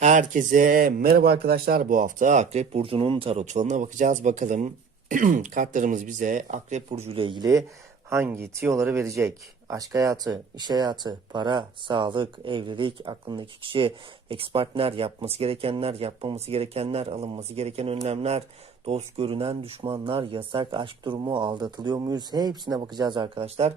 Herkese merhaba arkadaşlar. Bu hafta Akrep Burcu'nun tarot falına bakacağız. Bakalım kartlarımız bize Akrep Burcu ile ilgili hangi tiyoları verecek? Aşk hayatı, iş hayatı, para, sağlık, evlilik, aklındaki kişi, ex partner, yapması gerekenler, yapmaması gerekenler, alınması gereken önlemler, dost görünen düşmanlar, yasak aşk durumu, aldatılıyor muyuz? Hepsine bakacağız arkadaşlar.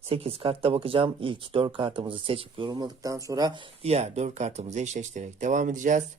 8 kartta bakacağım. İlk 4 kartımızı seçip yorumladıktan sonra diğer 4 kartımızı eşleştirerek devam edeceğiz.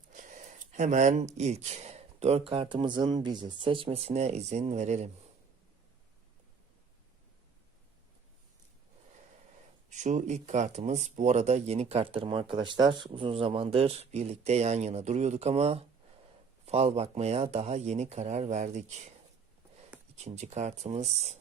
Hemen ilk 4 kartımızın bizi seçmesine izin verelim. Şu ilk kartımız bu arada yeni kartlarım arkadaşlar. Uzun zamandır birlikte yan yana duruyorduk ama fal bakmaya daha yeni karar verdik. İkinci kartımız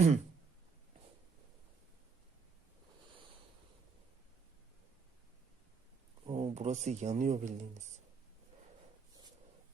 Oo, burası yanıyor bildiğiniz.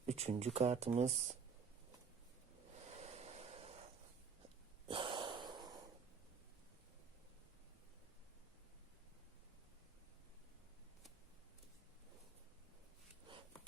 Üçüncü kartımız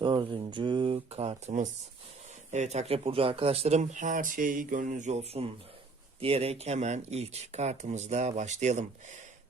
Dördüncü kartımız. Evet Akrep Burcu arkadaşlarım her şey gönlünüzce olsun diyerek hemen ilk kartımızla başlayalım.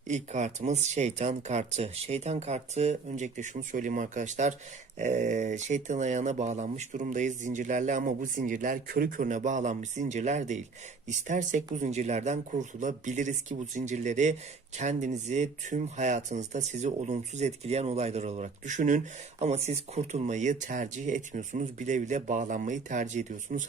İlk kartımız şeytan kartı. Şeytan kartı öncelikle şunu söyleyeyim arkadaşlar. Ee, şeytan ayağına bağlanmış durumdayız zincirlerle ama bu zincirler körü körüne bağlanmış zincirler değil. İstersek bu zincirlerden kurtulabiliriz ki bu zincirleri kendinizi tüm hayatınızda sizi olumsuz etkileyen olaylar olarak düşünün. Ama siz kurtulmayı tercih etmiyorsunuz. Bile bile bağlanmayı tercih ediyorsunuz.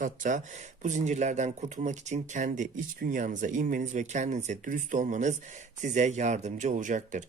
Hatta bu zincirlerden kurtulmak için kendi iç dünyanıza inmeniz ve kendinize dürüst olmanız size yardımcı olacaktır.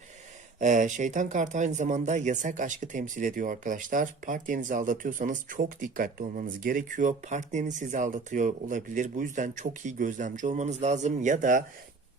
Ee, şeytan kartı aynı zamanda yasak aşkı temsil ediyor arkadaşlar. Partnerinizi aldatıyorsanız çok dikkatli olmanız gerekiyor. Partneriniz sizi aldatıyor olabilir. Bu yüzden çok iyi gözlemci olmanız lazım. Ya da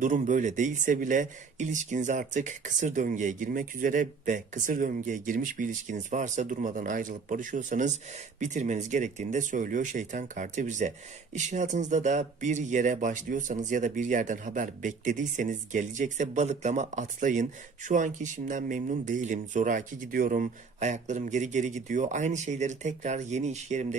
durum böyle değilse bile ilişkiniz artık kısır döngüye girmek üzere ve kısır döngüye girmiş bir ilişkiniz varsa durmadan ayrılıp barışıyorsanız bitirmeniz gerektiğini de söylüyor şeytan kartı bize. İş hayatınızda da bir yere başlıyorsanız ya da bir yerden haber beklediyseniz gelecekse balıklama atlayın. Şu anki işimden memnun değilim. Zoraki gidiyorum. Ayaklarım geri geri gidiyor. Aynı şeyleri tekrar yeni iş yerimde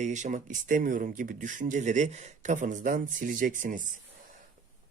yaşamak istemiyorum gibi düşünceleri kafanızdan sileceksiniz.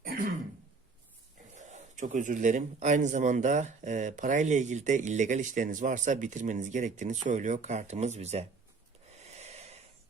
Çok özür dilerim. Aynı zamanda e, parayla ilgili de illegal işleriniz varsa bitirmeniz gerektiğini söylüyor kartımız bize.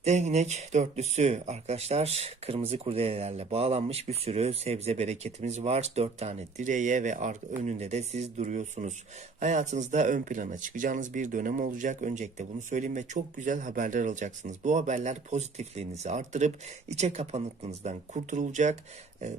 Değnek dörtlüsü arkadaşlar kırmızı kurdelelerle bağlanmış bir sürü sebze bereketimiz var. Dört tane direğe ve önünde de siz duruyorsunuz. Hayatınızda ön plana çıkacağınız bir dönem olacak. Öncelikle bunu söyleyeyim ve çok güzel haberler alacaksınız. Bu haberler pozitifliğinizi arttırıp içe kapanıklığınızdan kurtulacak. E,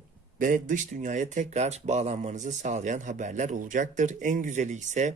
ve dış dünyaya tekrar bağlanmanızı sağlayan haberler olacaktır. En güzeli ise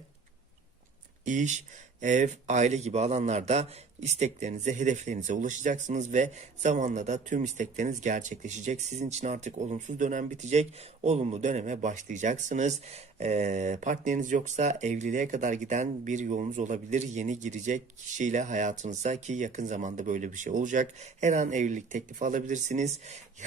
iş, ev, aile gibi alanlarda isteklerinize, hedeflerinize ulaşacaksınız ve zamanla da tüm istekleriniz gerçekleşecek. Sizin için artık olumsuz dönem bitecek, olumlu döneme başlayacaksınız. Ee, partneriniz yoksa evliliğe kadar giden bir yolunuz olabilir. Yeni girecek kişiyle hayatınıza ki yakın zamanda böyle bir şey olacak. Her an evlilik teklifi alabilirsiniz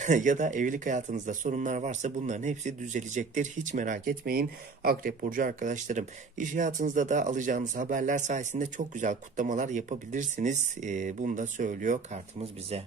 ya da evlilik hayatınızda sorunlar varsa bunların hepsi düzelecektir. Hiç merak etmeyin Akrep Burcu arkadaşlarım. İş hayatınızda da alacağınız haberler sayesinde çok güzel kutlamalar yapabilirsiniz. Ee, bunu da söylüyor kartımız bize.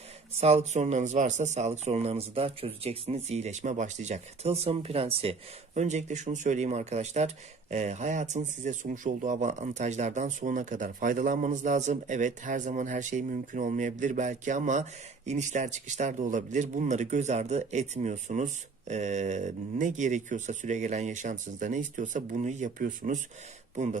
Sağlık sorunlarınız varsa sağlık sorunlarınızı da çözeceksiniz. İyileşme başlayacak. Tılsım Prensi. Öncelikle şunu söyleyeyim arkadaşlar. E, hayatın size sunmuş olduğu avantajlardan sonuna kadar faydalanmanız lazım. Evet her zaman her şey mümkün olmayabilir belki ama inişler çıkışlar da olabilir. Bunları göz ardı etmiyorsunuz. E, ne gerekiyorsa süre gelen yaşantınızda ne istiyorsa bunu yapıyorsunuz. Bunu da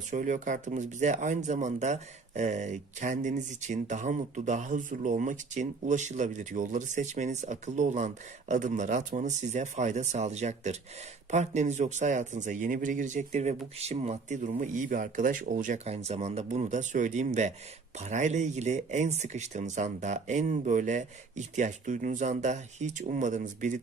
söylüyor kartımız bize. Aynı zamanda e, kendiniz için daha mutlu, daha huzurlu olmak için ulaşılabilir yolları seçmeniz, akıllı olan adımları atmanız size fayda sağlayacaktır. Partneriniz yoksa hayatınıza yeni biri girecektir ve bu kişi maddi durumu iyi bir arkadaş olacak aynı zamanda. Bunu da söyleyeyim ve parayla ilgili en sıkıştığınız anda, en böyle ihtiyaç duyduğunuz anda hiç ummadığınız biri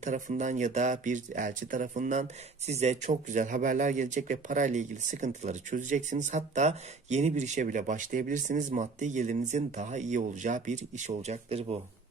tarafından ya da bir elçi tarafından size çok güzel haberler gelecek ve parayla ilgili sıkıntıları çözeceksiniz. Hatta yeni bir işe bile başlayabilirsiniz. Maddi gelirinizin daha iyi olacağı bir iş olacaktır bu.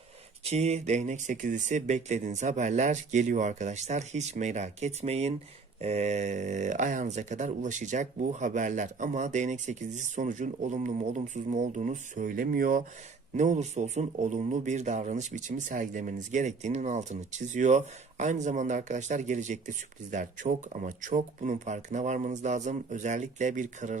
Ki değnek sekizlisi beklediğiniz haberler geliyor arkadaşlar. Hiç merak etmeyin. e, ayağınıza kadar ulaşacak bu haberler. Ama değnek 8'lisi sonucun olumlu mu olumsuz mu olduğunu söylemiyor. Ne olursa olsun olumlu bir davranış biçimi sergilemeniz gerektiğinin altını çiziyor. Aynı zamanda arkadaşlar gelecekte sürprizler çok ama çok bunun farkına varmanız lazım. Özellikle bir karar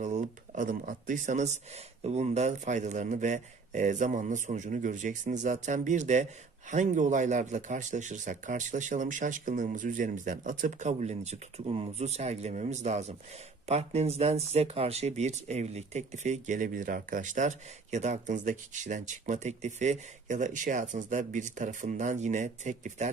alıp adım attıysanız bunun da faydalarını ve e, zamanla sonucunu göreceksiniz zaten. Bir de hangi olaylarla karşılaşırsak karşılaşalım şaşkınlığımızı üzerimizden atıp kabullenici tutumumuzu sergilememiz lazım. Partnerinizden size karşı bir evlilik teklifi gelebilir arkadaşlar. Ya da aklınızdaki kişiden çıkma teklifi ya da iş hayatınızda bir tarafından yine teklifler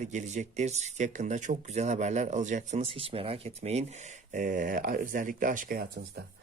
gelecektir. Yakında çok güzel haberler alacaksınız. Hiç merak etmeyin. Ee, özellikle aşk hayatınızda.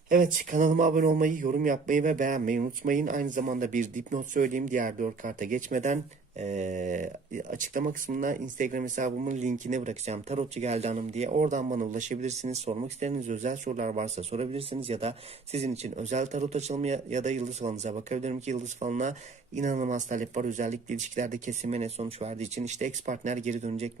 Evet kanalıma abone olmayı, yorum yapmayı ve beğenmeyi unutmayın. Aynı zamanda bir dipnot söyleyeyim diğer dört karta geçmeden. Ee, açıklama kısmına Instagram hesabımın linkini bırakacağım. Tarotçu geldi hanım diye. Oradan bana ulaşabilirsiniz. Sormak istediğiniz özel sorular varsa sorabilirsiniz. Ya da sizin için özel tarot açılımı ya, da yıldız falınıza bakabilirim ki yıldız falına inanılmaz talep var. Özellikle ilişkilerde kesinme ne sonuç verdiği için. işte ex partner geri dönecek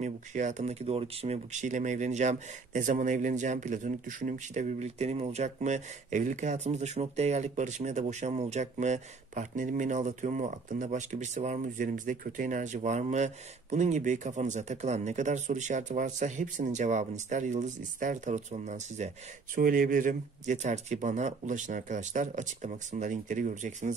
mi? Bu kişi hayatımdaki doğru kişi mi? Bu kişiyle mi evleneceğim? Ne zaman evleneceğim? Platonik düşündüğüm kişiyle bir birlikteliğim olacak mı? Evlilik hayatımızda şu noktaya geldik barışma ya da boşanma olacak mı? Partnerim beni aldatıyor mu? Aklında başka birisi var mı? Üzerimizde kötü enerji var mı? Bunun gibi kafanıza takılan ne kadar soru işareti varsa hepsinin cevabını ister yıldız ister tarot ondan size söyleyebilirim. Yeter ki bana ulaşın arkadaşlar. Açıklama kısmında linkleri göreceksiniz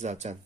zaten.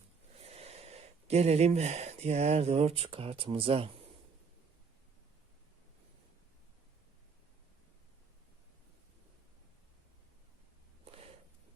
Gelelim diğer dört kartımıza.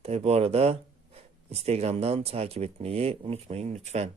Tabi bu arada Instagram'dan takip etmeyi unutmayın lütfen.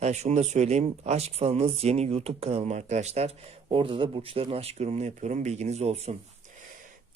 Ha şunu da söyleyeyim. Aşk falınız yeni YouTube kanalım arkadaşlar. Orada da burçların aşk yorumunu yapıyorum. Bilginiz olsun.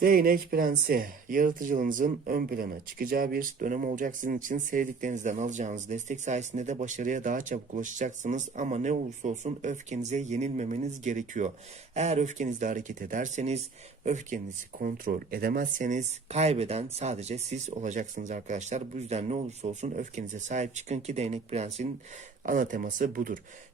Değnek Prensi, yaratıcılığınızın ön plana çıkacağı bir dönem olacak sizin için. Sevdiklerinizden alacağınız destek sayesinde de başarıya daha çabuk ulaşacaksınız. Ama ne olursa olsun öfkenize yenilmemeniz gerekiyor. Eğer öfkenizle hareket ederseniz, öfkenizi kontrol edemezseniz kaybeden sadece siz olacaksınız arkadaşlar. Bu yüzden ne olursa olsun öfkenize sahip çıkın ki Değnek Prensi'nin ana teması budur.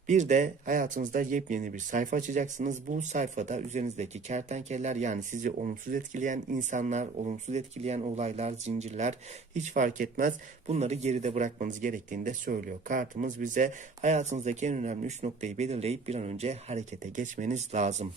Bir de hayatınızda yepyeni bir sayfa açacaksınız. Bu sayfada üzerinizdeki kertenkeleler yani sizi olumsuz etkileyen insanlar, olumsuz etkileyen olaylar, zincirler hiç fark etmez. Bunları geride bırakmanız gerektiğini de söylüyor. Kartımız bize hayatınızdaki en önemli 3 noktayı belirleyip bir an önce harekete geçmeniz lazım.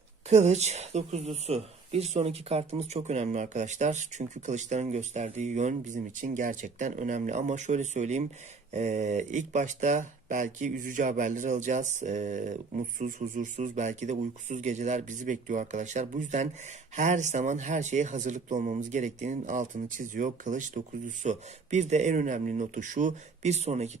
Kılıç dokuzlusu. Bir sonraki kartımız çok önemli arkadaşlar. Çünkü kılıçların gösterdiği yön bizim için gerçekten önemli. Ama şöyle söyleyeyim. E, ilk başta belki üzücü haberler alacağız. E, mutsuz, huzursuz, belki de uykusuz geceler bizi bekliyor arkadaşlar. Bu yüzden her zaman her şeye hazırlıklı olmamız gerektiğinin altını çiziyor kılıç dokuzlusu. Bir de en önemli notu şu. Bir sonraki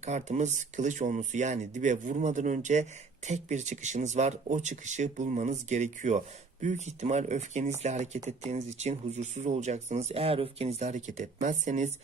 kartımız kılıç onlusu. Yani dibe vurmadan önce tek bir çıkışınız var. O çıkışı bulmanız gerekiyor. Büyük ihtimal öfkenizle hareket ettiğiniz için huzursuz olacaksınız. Eğer öfkenizle hareket etmezseniz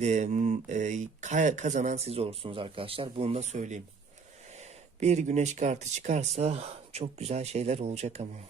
e, e, kazanan siz olursunuz arkadaşlar. Bunu da söyleyeyim. Bir güneş kartı çıkarsa çok güzel şeyler olacak ama.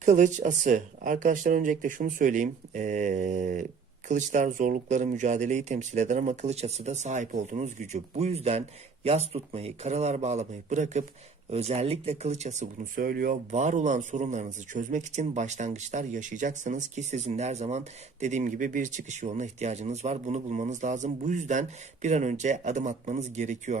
Kılıç ası. Arkadaşlar öncelikle şunu söyleyeyim. Ee, Kılıçlar zorlukları mücadeleyi temsil eder ama kılıç ası da sahip olduğunuz gücü. Bu yüzden yas tutmayı, karalar bağlamayı bırakıp özellikle kılıç ası bunu söylüyor. Var olan sorunlarınızı çözmek için başlangıçlar yaşayacaksınız ki sizin de her zaman dediğim gibi bir çıkış yoluna ihtiyacınız var. Bunu bulmanız lazım. Bu yüzden bir an önce adım atmanız gerekiyor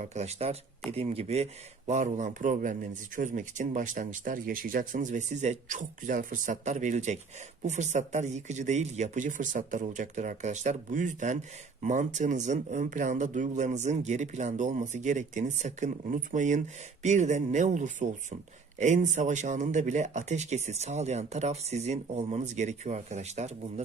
arkadaşlar. Dediğim gibi var olan problemlerinizi çözmek için başlangıçlar yaşayacaksınız ve size çok güzel fırsatlar verilecek. Bu fırsatlar yıkıcı değil, yapıcı fırsatlar olacaktır arkadaşlar. Bu yüzden mantığınızın ön planda, duygularınızın geri planda olması gerektiğini sakın unutmayın. Bir de ne olursa olsun en savaş anında bile ateşkesi sağlayan taraf sizin olmanız gerekiyor arkadaşlar. Bunu da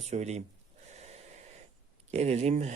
söyleyeyim. Gelelim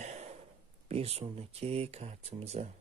bir sonraki kartımıza.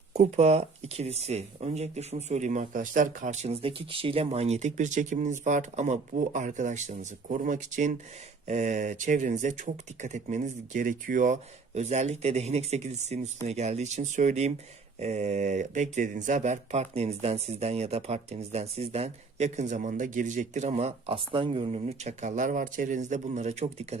Kupa ikilisi. Öncelikle şunu söyleyeyim arkadaşlar. Karşınızdaki kişiyle manyetik bir çekiminiz var. Ama bu arkadaşlarınızı korumak için e, çevrenize çok dikkat etmeniz gerekiyor. Özellikle değnek sekilisinin üstüne geldiği için söyleyeyim. E, beklediğiniz haber partnerinizden sizden ya da partnerinizden sizden yakın zamanda gelecektir ama aslan görünümlü çakallar var çevrenizde bunlara çok dikkat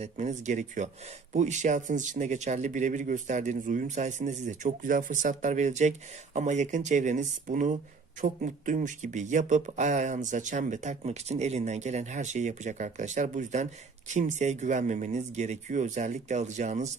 etmeniz gerekiyor. Bu iş hayatınız içinde geçerli birebir gösterdiğiniz uyum sayesinde size çok güzel fırsatlar verilecek ama yakın çevreniz bunu çok mutluymuş gibi yapıp ayağınıza çembe takmak için elinden gelen her şeyi yapacak arkadaşlar. Bu yüzden kimseye güvenmemeniz gerekiyor. Özellikle alacağınız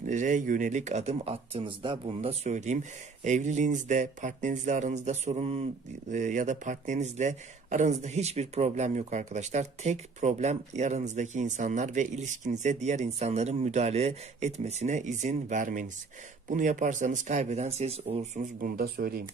haberlere yönelik adım attığınızda bunu da söyleyeyim. Evliliğinizde, partnerinizle aranızda sorun e, ya da partnerinizle aranızda hiçbir problem yok arkadaşlar. Tek problem aranızdaki insanlar ve ilişkinize diğer insanların müdahale etmesine izin vermeniz. Bunu yaparsanız kaybeden siz olursunuz. Bunu da söyleyeyim.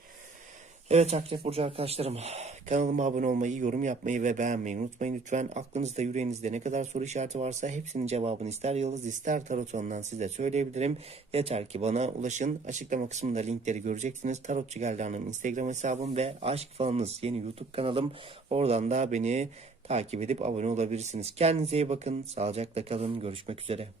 Evet Akrep Burcu arkadaşlarım kanalıma abone olmayı, yorum yapmayı ve beğenmeyi unutmayın lütfen. Aklınızda yüreğinizde ne kadar soru işareti varsa hepsinin cevabını ister yıldız ister tarotondan size söyleyebilirim. Yeter ki bana ulaşın. Açıklama kısmında linkleri göreceksiniz. Tarotçu Gelda'nın Instagram hesabım ve Aşk Falanız yeni YouTube kanalım. Oradan da beni takip edip abone olabilirsiniz. Kendinize iyi bakın. Sağlıcakla kalın. Görüşmek üzere.